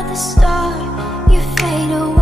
the star, you fade away.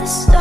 the stars